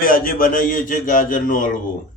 આજે બનાવીએ છીએ ગાજરનો હલવો.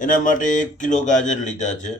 એના માટે એક કિલો ગાજર લીધા છે.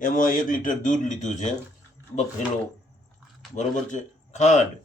એમાં એક લીટર દૂધ લીધું છે. બફેલો. બરોબર છે? ખાંડ.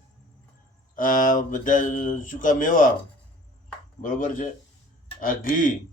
આ બધા સૂકા મેવા. બરોબર છે? આ ઘી.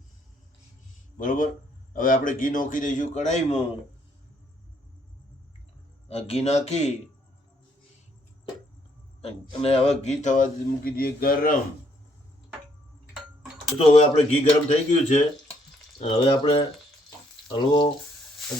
બરોબર? હવે આપણે ઘી નાખી દઈશું કઢાઈમાં. આ ઘી નાખી. અને હવે ઘી થવા મૂકી દઈએ ગરમ. તો હવે આપણે ઘી ગરમ થઈ ગયું છે. હવે આપણે હલવો,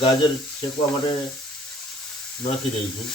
ગાજર શેકવા માટે નાખી દઈશું.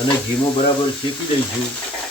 અને ઘીમાં બરાબર શેકી દઈશું.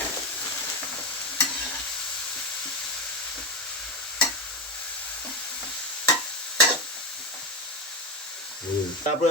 આપણે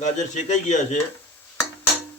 ગાજર શેકાઈ ગયા છે.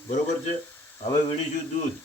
બરોબર છે? હવે વીણીશું દૂધ.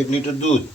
એક લીટર દૂધ.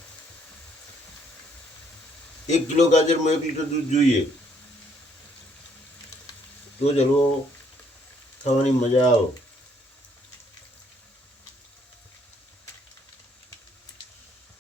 એક કિલો ગાજરમાં એક લીટર દૂધ જોઈએ. તો જ થવાની મજા આવે.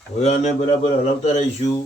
હવે આને બરાબર હલાવતા રહીશું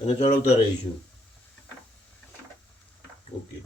અને ચડાવતા રહીશું. ઓકે.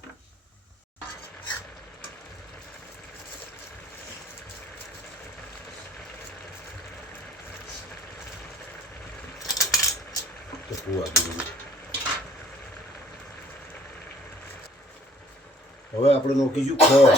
ચપ્પુ આપી દીધું હવે આપણે નોખીશું ખોળ.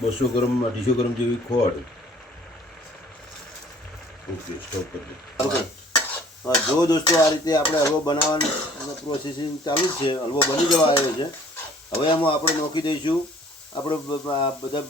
બસો ગ્રામ અઢીસો ગ્રામ જેવી ખોળ. ઓકે સ્ટોપ કરી જો દોસ્તો, આ રીતે આપણે હલવો બનાવવાનો પ્રોસેસિંગ ચાલુ જ છે. હલવો બની જવા આવ્યો છે. હવે એમાં આપણે નોખી દઈશું. આપણે બધા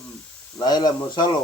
લાયેલા મસાલો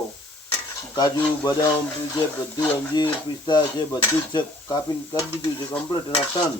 કાજુ બદામ, જે બધું અંજીર, પિસ્તા છે બધું જ છે, કાપીને કરી દીધું છે કમ્પ્લીટ એના ટન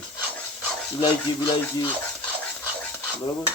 ઇલાયચી બિલાયચી, બરાબર?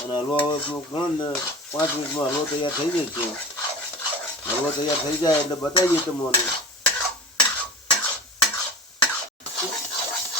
અને હલવો હવે ગણો ને પાંચ મિનિટમાં હલવો તૈયાર થઈ જશે હલવો તૈયાર થઈ જાય એટલે બતાવીએ તમને.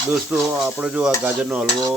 દોસ્તો, આપણે જો આ ગાજરનો હલવો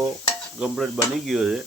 કમ્પ્લીટ બની ગયો છે.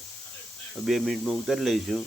બે મિનિટમાં ઉતારી લઈશું.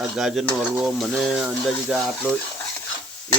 આ ગાજરનો હલવો. મને અંદાજિત આટલો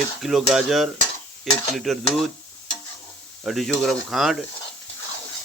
એક કિલો ગાજર, એક લીટર દૂધ, અઢીસો ગ્રામ ખાંડ,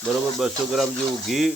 બરાબર બસો ગ્રામ જેવું ઘી,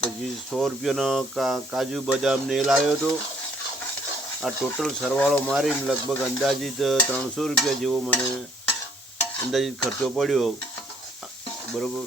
પછી સો રૂપિયાનો કા, કાજુ બદામ ને એ લાવ્યો હતો. આ ટોટલ સરવાળો મારીને લગભગ અંદાજિત ત્રણસો રૂપિયા જેવો મને અંદાજિત ખર્ચો પડ્યો. બરાબર?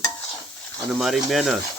અને મારી મહેનત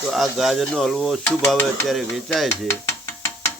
તો આ ગાજરનો હલવો શું ભાવે અત્યારે વેચાય છે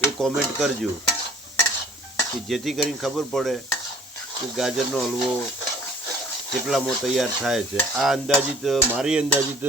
એ કોમેન્ટ કરજો. કે જેથી કરીને ખબર પડે કે ગાજરનો હલવો કેટલામાં તૈયાર થાય છે. આ અંદાજિત, મારી અંદાજિત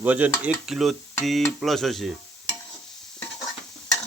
વજન એક કિલોથી પ્લસ હશે.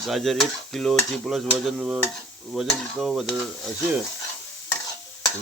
ગાજર એક કિલોથી પ્લસ વજન વજન તો હશે.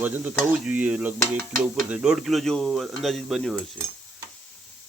વજન તો થવું જોઈએ, લગભગ એક કિલો ઉપર થાય દોઢ કિલો જેવો અંદાજિત બન્યો હશે.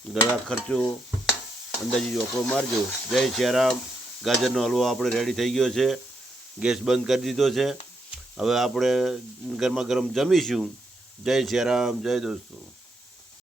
દવા ખર્ચો અંદાજિત ઓફરો મારજો. જય શ્યારામ ગાજરનો હલવો આપણે રેડી થઈ ગયો છે. ગેસ બંધ કરી દીધો છે. હવે આપણે ગરમા ગરમ જમીશું. જય શ્યારામ જય દોસ્તો.